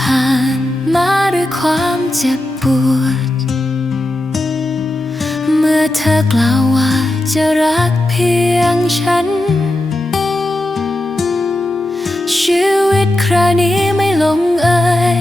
ผ่านมาด้วยความเจ็บปวด เมื่อเธอกล่าวว่าจะรักเพียงฉัน ชีวิตคราวนี้ไม่ลงเอย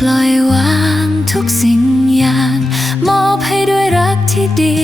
ปล่อยวางทุกสิ่งอย่าง มอบให้ด้วยรักที่ดี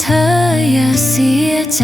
เธออย่าเสียใจ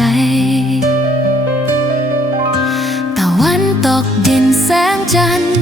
ตะวันตกดินแสงจันทร์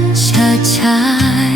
าย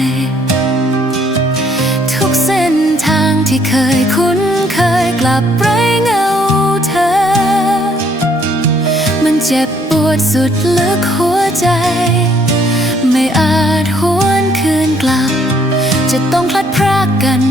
ทุกเส้นทางที่เคยคุ้นเคยกลับไร้เงาเธอ มันเจ็บปวดสุดลึกหัวใจ ไม่อาจหวนคืนกลับ จะต้องพลัดพรากกัน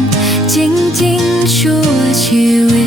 จริงๆชั่วชีวิต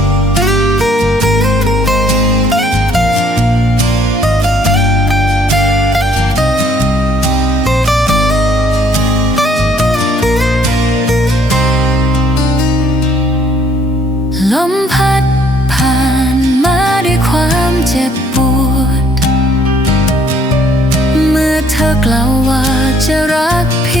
ธอกล่าวว่าจะรักเพียง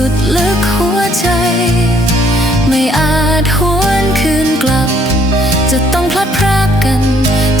สุดลึกหัวใจ ไม่อาจหวนคืนกลับ จะต้องพลัดพรากกัน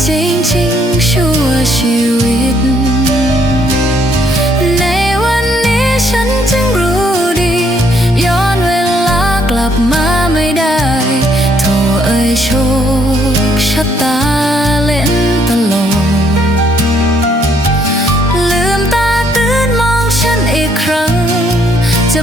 จริงๆชั่วชีว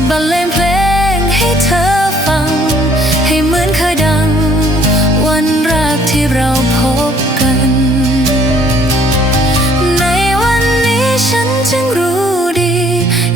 บรรเลงเพลงให้เธอฟัง ให้เหมือนเคยดัง วันแรกที่เราพบกัน ในวันนี้ฉันจึงรู้ดี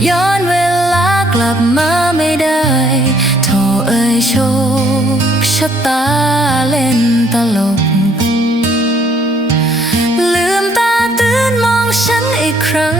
ย้อนเวลากลับมาไม่ได้โทรเอ่ยโชคชะตาเล่นตลกลืมตาตื่นมองฉันอีกครั้ง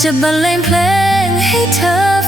จะบรรเลงเพลงให้เธอ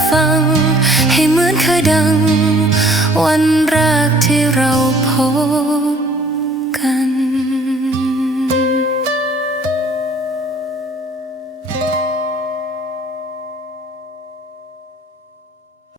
ดัง วันแรกที่เราพบ